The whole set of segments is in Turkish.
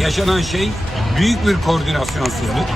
yaşanan şey büyük bir koordinasyonsuzluk.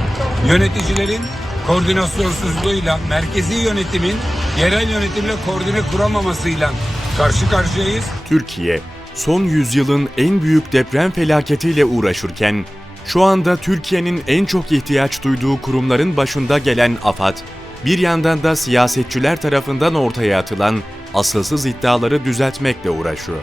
Yöneticilerin koordinasyonsuzluğuyla merkezi yönetimin yerel yönetimle koordine kuramamasıyla karşı karşıyayız. Türkiye, son yüzyılın en büyük deprem felaketiyle uğraşırken, şu anda Türkiye'nin en çok ihtiyaç duyduğu kurumların başında gelen AFAD, bir yandan da siyasetçiler tarafından ortaya atılan asılsız iddiaları düzeltmekle uğraşıyor.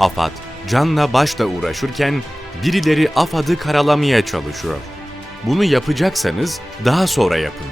AFAD, canla başla uğraşırken birileri AFAD'ı karalamaya çalışıyor. Bunu yapacaksanız daha sonra yapın.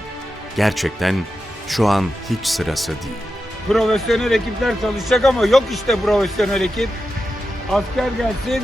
Gerçekten şu an hiç sırası değil. Profesyonel ekipler çalışacak ama yok işte profesyonel ekip. Asker gelsin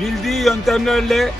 bildiği yöntemlerle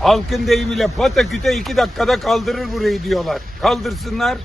halkın deyimiyle pataküte iki dakikada kaldırır burayı diyorlar. Kaldırsınlar.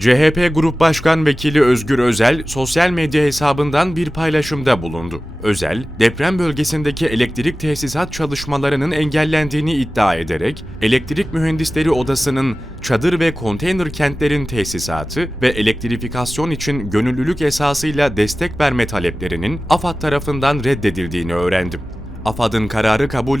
CHP Grup Başkan Vekili Özgür Özel sosyal medya hesabından bir paylaşımda bulundu. Özel, deprem bölgesindeki elektrik tesisat çalışmalarının engellendiğini iddia ederek, Elektrik Mühendisleri Odası'nın çadır ve konteyner kentlerin tesisatı ve elektrifikasyon için gönüllülük esasıyla destek verme taleplerinin AFAD tarafından reddedildiğini öğrendim. AFAD'ın kararı kabul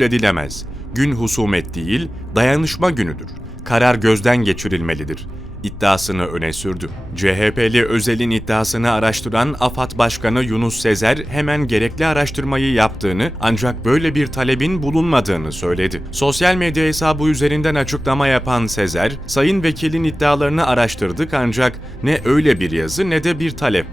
edilemez. Gün husumet değil, dayanışma günüdür. Karar gözden geçirilmelidir iddiasını öne sürdü. CHP'li Özel'in iddiasını araştıran AFAD Başkanı Yunus Sezer hemen gerekli araştırmayı yaptığını ancak böyle bir talebin bulunmadığını söyledi. Sosyal medya hesabı üzerinden açıklama yapan Sezer, Sayın Vekilin iddialarını araştırdık ancak ne öyle bir yazı ne de bir talep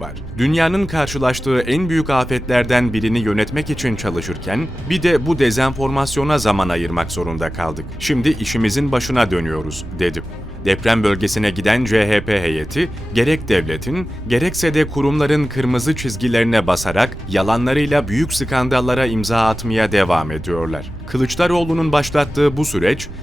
var. Dünyanın karşılaştığı en büyük afetlerden birini yönetmek için çalışırken bir de bu dezenformasyona zaman ayırmak zorunda kaldık. Şimdi işimizin başına dönüyoruz, dedi. Deprem bölgesine giden CHP heyeti, gerek devletin, gerekse de kurumların kırmızı çizgilerine basarak yalanlarıyla büyük skandallara imza atmaya devam ediyorlar. Kılıçdaroğlu'nun başlattığı bu süreç,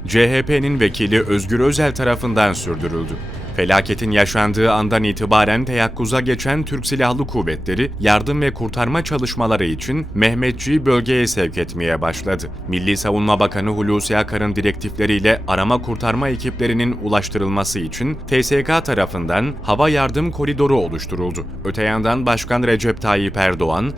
CHP'nin vekili Özgür Özel tarafından sürdürüldü. Felaketin yaşandığı andan itibaren teyakkuza geçen Türk Silahlı Kuvvetleri yardım ve kurtarma çalışmaları için Mehmetçiği bölgeye sevk etmeye başladı. Milli Savunma Bakanı Hulusi Akar'ın direktifleriyle arama kurtarma ekiplerinin ulaştırılması için TSK tarafından hava yardım koridoru oluşturuldu. Öte yandan Başkan Recep Tayyip Erdoğan,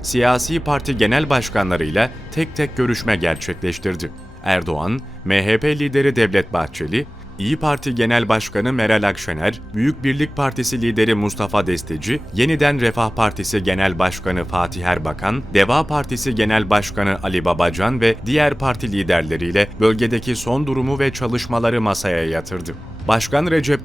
siyasi parti genel başkanlarıyla tek tek görüşme gerçekleştirdi. Erdoğan, MHP lideri Devlet Bahçeli, İyi Parti Genel Başkanı Meral Akşener, Büyük Birlik Partisi lideri Mustafa Desteci, Yeniden Refah Partisi Genel Başkanı Fatih Erbakan, Deva Partisi Genel Başkanı Ali Babacan ve diğer parti liderleriyle bölgedeki son durumu ve çalışmaları masaya yatırdı. Başkan Recep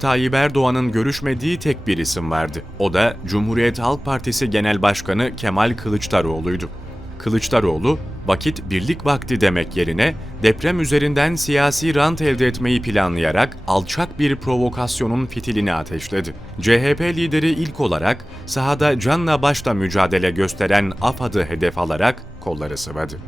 Tayyip Erdoğan'ın görüşmediği tek bir isim vardı. O da Cumhuriyet Halk Partisi Genel Başkanı Kemal Kılıçdaroğlu'ydu. Kılıçdaroğlu, vakit birlik vakti demek yerine deprem üzerinden siyasi rant elde etmeyi planlayarak alçak bir provokasyonun fitilini ateşledi. CHP lideri ilk olarak sahada canla başla mücadele gösteren AFAD'ı hedef alarak kolları sıvadı.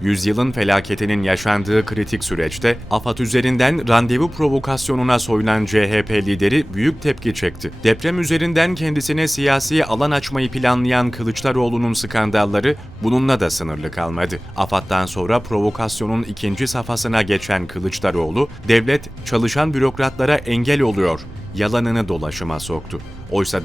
Yüzyılın felaketinin yaşandığı kritik süreçte AFAD üzerinden randevu provokasyonuna soyunan CHP lideri büyük tepki çekti. Deprem üzerinden kendisine siyasi alan açmayı planlayan Kılıçdaroğlu'nun skandalları bununla da sınırlı kalmadı. AFAD'dan sonra provokasyonun ikinci safhasına geçen Kılıçdaroğlu, devlet çalışan bürokratlara engel oluyor yalanını dolaşıma soktu. Oysa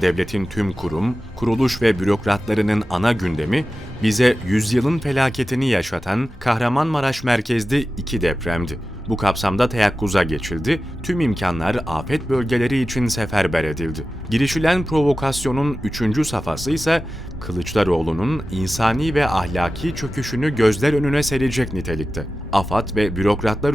devletin tüm kurum, kuruluş ve bürokratlarının ana gündemi bize yüzyılın felaketini yaşatan Kahramanmaraş merkezli iki depremdi. Bu kapsamda teyakkuza geçildi, tüm imkanlar afet bölgeleri için seferber edildi. Girişilen provokasyonun üçüncü safhası ise Kılıçdaroğlu'nun insani ve ahlaki çöküşünü gözler önüne serecek nitelikte. AFAD ve bürokratlar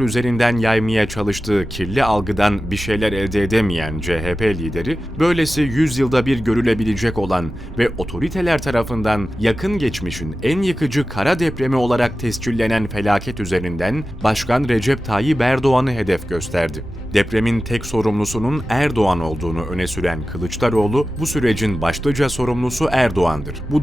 üzerinden yaymaya çalıştığı kirli algıdan bir şeyler elde edemeyen CHP lideri, böylesi 100 yılda bir görülebilecek olan ve otoriteler tarafından yakın geçmişin en yıkıcı kara depremi olarak tescillenen felaket üzerinden Başkan Recep Tayyip Erdoğan'ı hedef gösterdi. Depremin tek sorumlusunun Erdoğan olduğunu öne süren Kılıçdaroğlu, bu sürecin başlıca sorumlusu Erdoğan'dır. Bu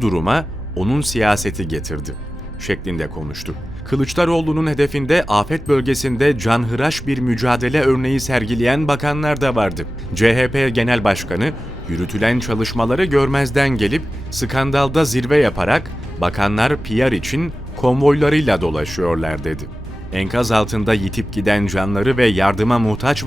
duruma onun siyaseti getirdi şeklinde konuştu. Kılıçdaroğlu'nun hedefinde afet bölgesinde canhıraş bir mücadele örneği sergileyen bakanlar da vardı. CHP Genel Başkanı yürütülen çalışmaları görmezden gelip skandalda zirve yaparak bakanlar PR için konvoylarıyla dolaşıyorlar dedi. Enkaz altında yitip giden canları ve yardıma muhtaç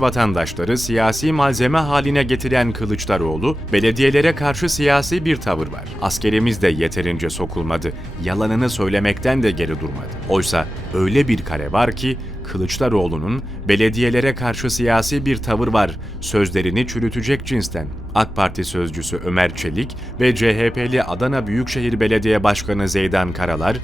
vatandaşları siyasi malzeme haline getiren Kılıçdaroğlu, belediyelere karşı siyasi bir tavır var. Askerimiz de yeterince sokulmadı, yalanını söylemekten de geri durmadı. Oysa öyle bir kare var ki Kılıçdaroğlu'nun belediyelere karşı siyasi bir tavır var sözlerini çürütecek cinsten. AK Parti sözcüsü Ömer Çelik ve CHP'li Adana Büyükşehir Belediye Başkanı Zeydan Karalar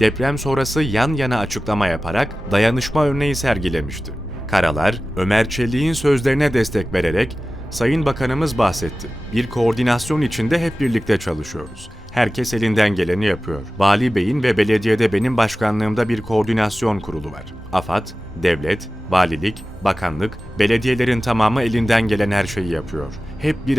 deprem sonrası yan yana açıklama yaparak dayanışma örneği sergilemişti. Karalar, Ömer Çelik'in sözlerine destek vererek Sayın Bakanımız bahsetti. Bir koordinasyon içinde hep birlikte çalışıyoruz. Herkes elinden geleni yapıyor. Vali Bey'in ve belediyede benim başkanlığımda bir koordinasyon kurulu var. AFAD, devlet, valilik, bakanlık, belediyelerin tamamı elinden gelen her şeyi yapıyor. Hep bir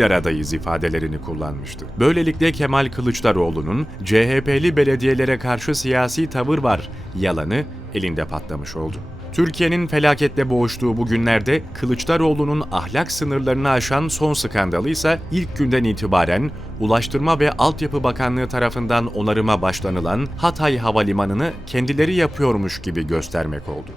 aradayız ifadelerini kullanmıştı. Böylelikle Kemal Kılıçdaroğlu'nun CHP'li belediyelere karşı siyasi tavır var yalanı elinde patlamış oldu. Türkiye'nin felaketle boğuştuğu bu günlerde Kılıçdaroğlu'nun ahlak sınırlarını aşan son skandalı ise ilk günden itibaren Ulaştırma ve Altyapı Bakanlığı tarafından onarıma başlanılan Hatay Havalimanı'nı kendileri yapıyormuş gibi göstermek oldu.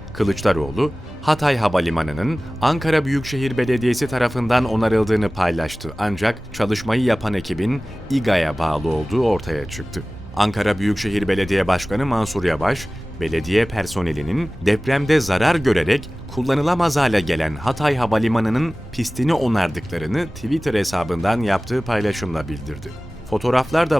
Kılıçdaroğlu, Hatay Havalimanı'nın Ankara Büyükşehir Belediyesi tarafından onarıldığını paylaştı ancak çalışmayı yapan ekibin İGA'ya bağlı olduğu ortaya çıktı. Ankara Büyükşehir Belediye Başkanı Mansur Yavaş, belediye personelinin depremde zarar görerek kullanılamaz hale gelen Hatay Havalimanı'nın pistini onardıklarını Twitter hesabından yaptığı paylaşımla bildirdi. Fotoğraflar da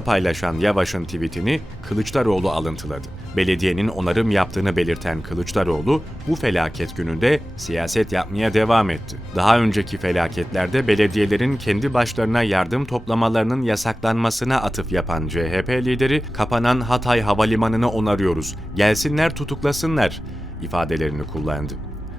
paylaşan Yavaş'ın tweetini Kılıçdaroğlu alıntıladı. Belediyenin onarım yaptığını belirten Kılıçdaroğlu bu felaket gününde siyaset yapmaya devam etti. Daha önceki felaketlerde belediyelerin kendi başlarına yardım toplamalarının yasaklanmasına atıf yapan CHP lideri kapanan Hatay Havalimanı'nı onarıyoruz. Gelsinler tutuklasınlar ifadelerini kullandı.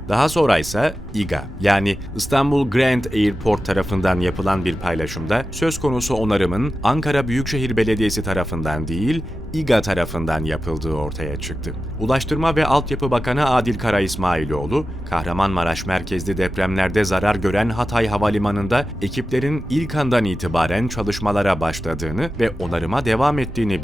Daha sonra ise İGA yani İstanbul Grand Airport tarafından yapılan bir paylaşımda söz konusu onarımın Ankara Büyükşehir Belediyesi tarafından değil İGA tarafından yapıldığı ortaya çıktı. Ulaştırma ve Altyapı Bakanı Adil Kara İsmailoğlu, Kahramanmaraş merkezli depremlerde zarar gören Hatay Havalimanı'nda ekiplerin ilk andan itibaren çalışmalara başladığını ve onarıma devam ettiğini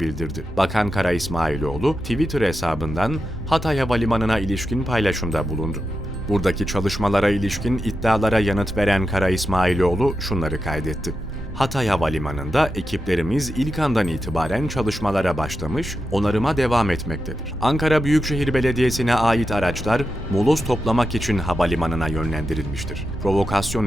bildirdi. Bakan Kara İsmailoğlu Twitter hesabından Hatay Havalimanı'na ilişkin paylaşımda bulundu. Buradaki çalışmalara ilişkin iddialara yanıt veren Kara İsmailoğlu şunları kaydetti. Hatay Havalimanı'nda ekiplerimiz ilk andan itibaren çalışmalara başlamış, onarıma devam etmektedir. Ankara Büyükşehir Belediyesi'ne ait araçlar moloz toplamak için havalimanına yönlendirilmiştir. Provokasyon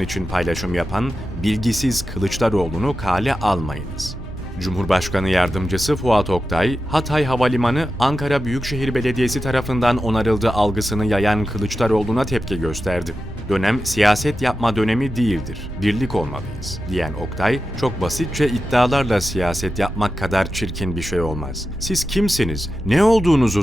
için paylaşım yapan bilgisiz Kılıçdaroğlu'nu kale almayınız. Cumhurbaşkanı Yardımcısı Fuat Oktay, Hatay Havalimanı Ankara Büyükşehir Belediyesi tarafından onarıldı algısını yayan Kılıçdaroğlu'na tepki gösterdi. Dönem siyaset yapma dönemi değildir, birlik olmalıyız, diyen Oktay, çok basitçe iddialarla siyaset yapmak kadar çirkin bir şey olmaz. Siz kimsiniz, ne olduğunuzu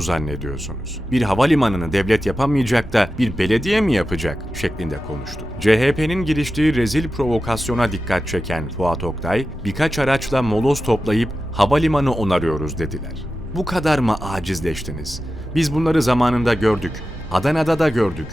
zannediyorsunuz? Bir havalimanını devlet yapamayacak da bir belediye mi yapacak? şeklinde konuştu. CHP'nin giriştiği rezil provokasyona dikkat çeken Fuat Oktay, birkaç araçla moloz toplayıp havalimanı onarıyoruz dediler. Bu kadar mı acizleştiniz? Biz bunları zamanında gördük. Adana'da da gördük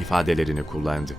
ifadelerini kullandı.